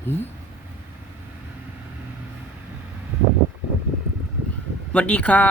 สวัสดีครั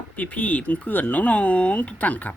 บ พี่พี่เพื่อนๆน้องๆทุกท่านครับ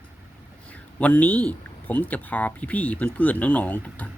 วันนี้ผมจะพาพี่พี่เพื่อนๆน้องๆทุกท่าน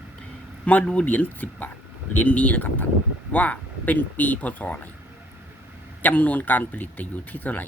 มาดูเหรียญสิบบาทเหรียญนี้นะครับท่านว่าเป็นปีพศอะไรจำนวนการผลิตจะอยู่ที่เท่าไหร่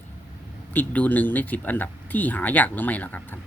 ติดดูหนึ่งในสิบอันดับที่หายากหรือไม่ล่ะครับท่าน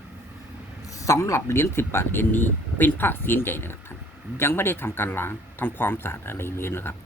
สำหรับเหรียญสิบบาทเหรียญนี้เป็นพระเสียนใหญ่นะครับท่าน ยังไม่ได้ทำการล้างทำความสะอาดอะไรเลยนะครับ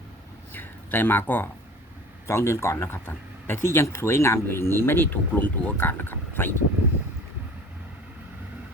ได้มาก็สองเดือนก่อนนะครับท่านแต่ที่ยังสวยงามอยู่อย่างนี้ไม่ได้ถูกลงตัวอากาศนะครับ ใส่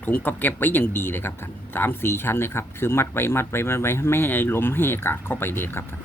ถุงกับเก็บไว้อย่างดีเลยครับท่านสามสี่ชั้นนะครับ คือมัดไว้มัดไว้มัดไว้ไม่ให้ลมให้อากาศเข้าไปเลยครับท่าน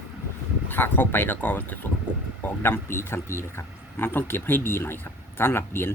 ถ้าเข้าไปแล้วก็จะสกปรกออกดำปีทันทีเลยครับ มันต้องเก็บให้ดีหน่อยครับสำหรับเหรียญ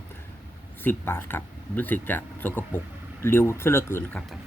สิบบาทครับ รู้สึกจะสกปรกเร็วเสียเหลือเกินครับท่าน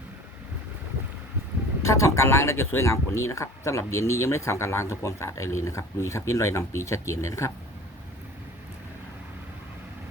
ถ้าทำการล้างแล้วจะสวยงามกว่านี้นะครับสำหรับเหรียญนี้ยังไม่ได้ทำการล้างทำความสะอาดอะไรเลยนะครับดูครับยันรอยนำปีชัดเจนเลยนะครับ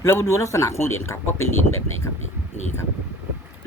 เรามาดูลักษณะของเหรียญครับว่าเป็นเหรียญแบบไหนครับนี่นี่ครับ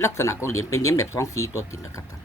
ลักษณะของเหรียญเป็นเหรียญแบบสองสีตัวติดนะครับท่าน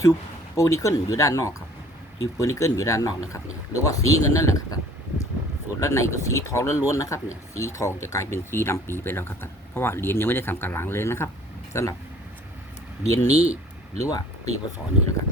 คิวโปนิเกิลอยู่ด้านนอกครับคิวโปนิเกิลอยู่ด้านนอกนะครับนี่หรือว่าสีเงินนั่นแหละครับท่านส่วนด้านในก็สีทองล้วนๆนะครับเนี่ยสีทองจะกลายเป็นสีดำปีไปแล้วครับท่านเพราะว่าเหรียญยังไม่ได้ทำการล้างเลยนะครับสำหรับเหรียญนี้ หรือว่าปีพศนี้นะครับ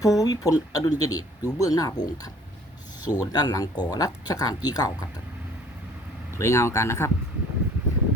ภูวิพลอดุลยเดชอยู่เบื้องหน้าพระองค์ท่านส่วนด้านหลังก่อรัชกาลที่เก้าครับสวยงามกันนะครับ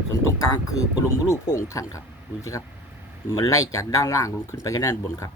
ส่วนตรงกลางคือบรมรูปพระองค์ท่านครับดูสิครับ มันไล่จากด้านล่างลงขึ้นไปกันด้านบนครับ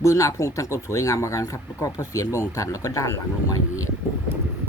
เบื้องหน้าพระองค์ท่านก็สวยงามเหมากันครับ แล้วก็พระเศียรพระองค์ท่านแล้วก็ด้านหลังลงมาอย่างนี้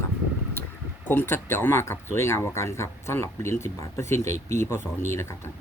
ครับ คมชัดเจ๋วมากครับสวยงามเหมากันครับสำหรับเหรียญสิบบาทเปอร์เซ็นต์ใหญ่ปีพศนี้นะครับท่าน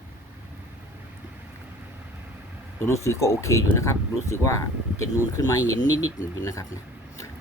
ตัวหนังสือก็โอเคอยู่นะครับ รู้สึกว่าจะนูนขึ้นมาเห็นนิดๆอยู่นะครับ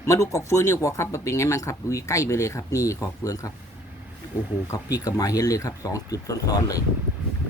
มาดูกอบเฟืองนี่กว่าครับมันเป็นไงบ้างครับดูใกล้ไปเลยครับ นี่กอบเฟืองครับโอ้โหครับพี่กลับมาเห็นเลยครับสองจุดซ้อนๆเลย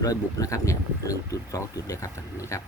รอยบุบนะครับเนี่ยหนึ่งจุดสองจุดเลยครับท่านนี่ครับ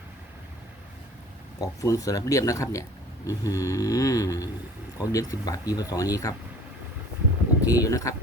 กอบเฟืองสลับเรียบนะครับ เนี่ย อือหือของเหรียญสิบบาทปีพศนี้ครับ โอเคอยู่นะครับ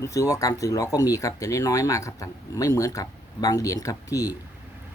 รู้สึกว่าการสื่อล้อก็มีครับแต่น้อยมากครับท่านไม่เหมือนกับบางเหรียญครับที่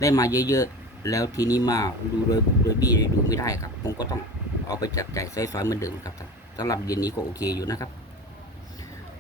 ได้มาเยอะๆ แล้วทีนี้มาดูโดยโดยบี้ดูไม่ได้ครับ ผมก็ต้องเอาไปจับใจใส่ซอยเหมือนเดิมครับสำหรับเย็นนี้ก็โอเคอยู่นะครับ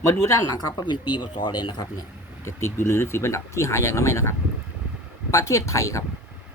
มาดูด้านหลังครับก็เป็นปีพศเลยนะครับเนี่ยจะติดอยู่หนึ่งในสิบอันดับที่หายากแล้วไหมนะครับ ประเทศไทยครับ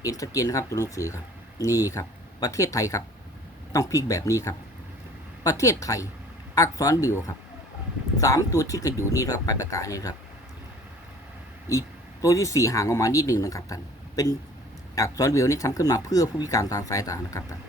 เห็นชัดเจนนะครับตัวหนังสือครับ นี่ครับ ประเทศไทยครับ ต้องพลิกแบบนี้ครับ ประเทศไทย อักษรบิวครับสามตัวชิดกันอยู่นี่ครับปลายปากกาเนี่ยครับ อีกตัวที่สี่ห่างออกมานิดหนึ่งนะครับท่าน เป็นอักษรเวนี่ทำขึ้นมาเพื่อผู้พิการทางสายตานะครับท่าน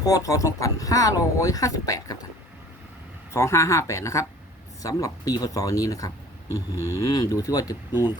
พศ2558 ครับท่าน2558 นะครับสำหรับปีพศนี้นะครับ อือหือดูที่ว่าจะนูน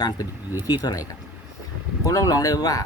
การผลิตอยู่ที่เท่าไหร่ครับผมต้องลองเลยว่า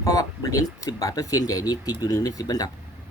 เพราะว่าเหรียญ10 บาทเปอร์เซ็นต์ใหญ่นี้ติดอยู่หนึ่งในสิบอันดับ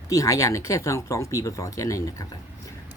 ที่หายากในแค่สองสองปีพศแค่นั้นนะครับท่าน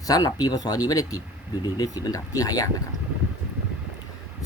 สำหรับปีพศนี้ไม่ได้ติดอยู่หนึ่งในสิบอันดับที่หายากนะครับ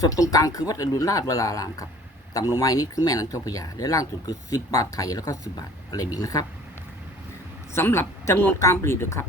ส่วนตรงกลางคือวัดอรุณราชวรารามครับ ต่ำลงมาอีกนี่คือแม่น้ำเจ้าพระยาและล่างสุดคือสิบบาทไทยแล้วก็สิบบาทอะไรบิกนะครับสำหรับจำนวนการผลิตนะครับ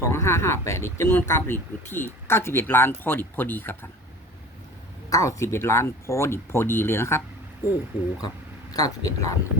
สองห้าห้าแปดจำนวนการผลิตอยู่ที่เก้าสิบเอ็ดล้านพอดิบพอดีครับท่านเก้าสิบเอ็ดล้านพอดิบพอดีเลยนะครับ โอ้โหครับเก้าสิบเอ็ดล้านเนี่ย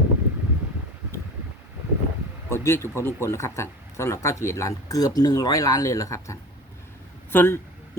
ก็เยอะจุพอสมควรนะครับท่านสำหรับเก้าสิบเอ็ดล้านเกือบหนึ่งร้อยล้านเลยและครับท่านส่วน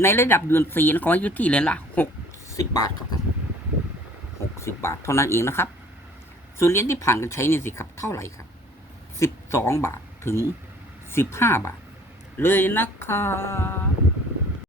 ในระดับเดือนสี่นะขออยู่ที่เลยละหกสิบบาทครับ สิบบาทเท่านั้นเองนะครับ ส่วนเหรียญที่ผ่านการใช้นี่สิครับเท่าไหร่ครับสิบสองบาทถึงสิบห้าบาท เลยนะครับ